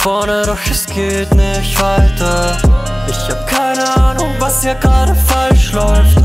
vorne, doch es geht nicht weiter. Ich hab keine Ahnung, was hier gerade falsch läuft.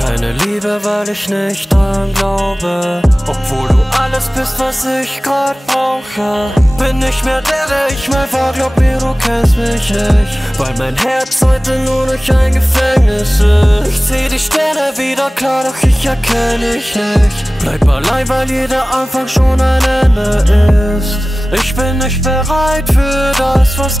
Find keine Liebe, weil ich nicht dran glaube. Obwohl du alles bist, was ich grad brauche. Bin nicht mehr der, der ich mal war, glaub mir, du kennst mich nicht. Weil mein Herz heute nur noch ein Gefängnis ist. Ich seh die Sterne wieder klar, doch ich erkenne dich nicht. Bleib allein, weil jeder Anfang schon ein Ende ist. Ich bin nicht bereit für das, was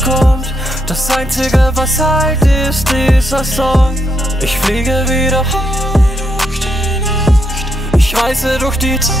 kommt. Das einzige, was halt ist, dieser Song. Ich fliege wieder. Ich reise durch die Zeit.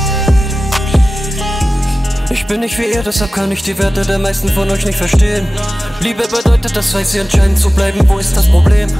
Ich bin nicht wie ihr, deshalb kann ich die Werte der meisten von euch nicht verstehen. Liebe bedeutet, dass weiß sie entscheiden zu bleiben, wo ist das Problem?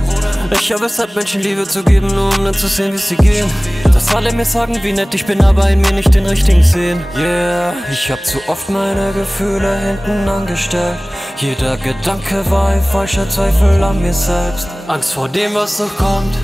Ich habe es halt Menschen Liebe zu geben, nur um dann zu sehen, wie sie gehen. Dass alle mir sagen, wie nett ich bin, aber in mir nicht den richtigen sehen. Yeah, ich hab zu oft meine Gefühle hinten angestellt. Jeder Gedanke war ein falscher Zweifel an mir selbst. Angst vor dem, was noch kommt.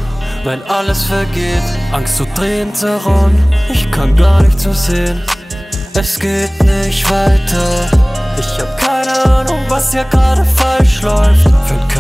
Wenn alles vergeht, Angst zu drehen, zerronnen. Ich kann gar nichts mehr sehen. Es geht nicht weiter. Ich hab keine Ahnung, was hier gerade falsch läuft.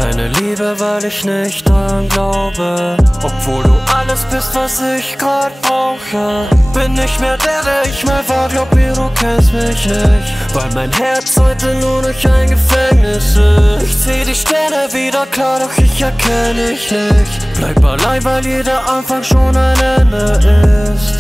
Keine Liebe, weil ich nicht dran glaube. Obwohl du alles bist, was ich grad brauche. Bin nicht mehr der, der ich mal war, glaub mir, du kennst mich nicht. Weil mein Herz heute nur noch ein Gefängnis ist. Ich seh die Sterne wieder klar, doch ich erkenne dich nicht. Bleib allein, weil jeder Anfang schon ein Ende ist.